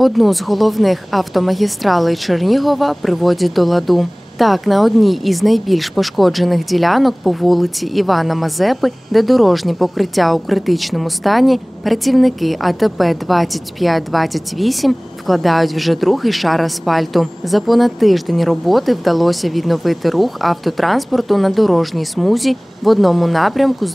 Одну з головних автомагістралей Чернігова приводять до ладу. Так, на одній із найбільш пошкоджених ділянок по вулиці Івана Мазепи, де дорожнє покриття у критичному стані, працівники АТП 2528 вкладають вже другий шар асфальту. За понад тиждень роботи вдалося відновити рух автотранспорту на дорожній смузі в одному напрямку з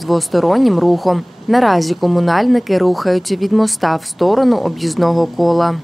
двостороннім рухом. Наразі комунальники рухаються від моста в сторону об'їзного кола.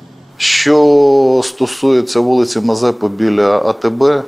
Що стосується вулиці Мазепи біля АТБ,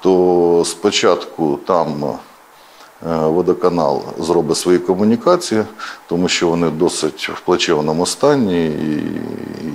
то спочатку там е, водоканал зробить свої комунікації, тому що вони досить в плачевному стані і,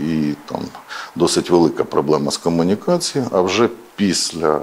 і там досить велика проблема з комунікацією. А вже після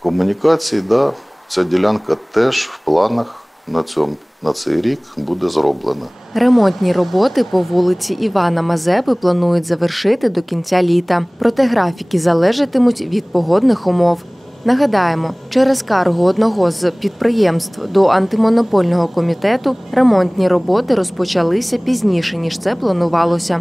комунікації, да, ця ділянка теж в планах на, цьому, на цей рік буде зроблена. Ремонтні роботи по вулиці Івана Мазепи планують завершити до кінця літа. Проте графіки залежатимуть від погодних умов. Нагадаємо, через скаргу одного з підприємств до антимонопольного комітету ремонтні роботи розпочалися пізніше ніж це планувалося.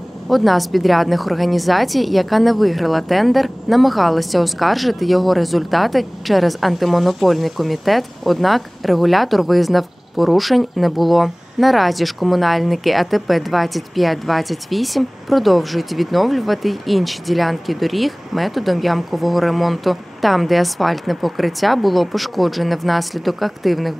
Одна з підрядних організацій, яка не виграла тендер, намагалася оскаржити його результати через антимонопольний комітет. Однак регулятор визнав, порушень не було. Наразі ж комунальники АТП 2528 продовжують відновлювати й інші ділянки доріг методом ямкового ремонту. Там, де асфальтне покриття було пошкоджене внаслідок активних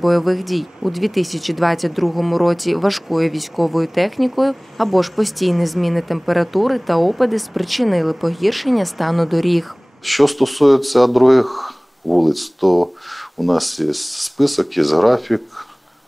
бойових дій у 2022 році важкою військовою технікою або ж постійні зміни температури та опади спричинили погіршення стану доріг. Що стосується других вулиць, то у нас є список, є графік,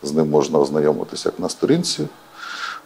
з ним можна ознайомитися як на сторінці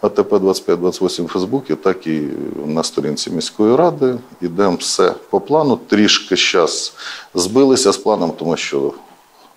АТП 2528 в Фейсбуці, так і на сторінці міської ради. Йдемо все по плану. Трішки зараз збилися з планом, тому що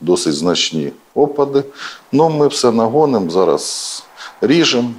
досить значні опади. Ну, ми все нагонимо, зараз ріжемо.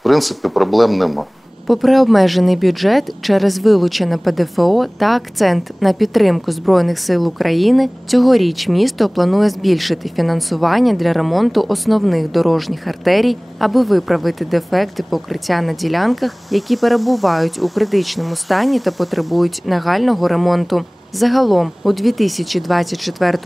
В принципі, проблем нема. Попри обмежений бюджет через вилучене ПДФО та акцент на підтримку збройних сил України, цьогоріч місто планує збільшити фінансування для ремонту основних дорожніх артерій, аби виправити дефекти покриття на ділянках, які перебувають у критичному стані та потребують нагального ремонту. Загалом у 2024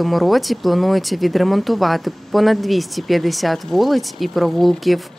році планується відремонтувати понад 250 вулиць і провулків.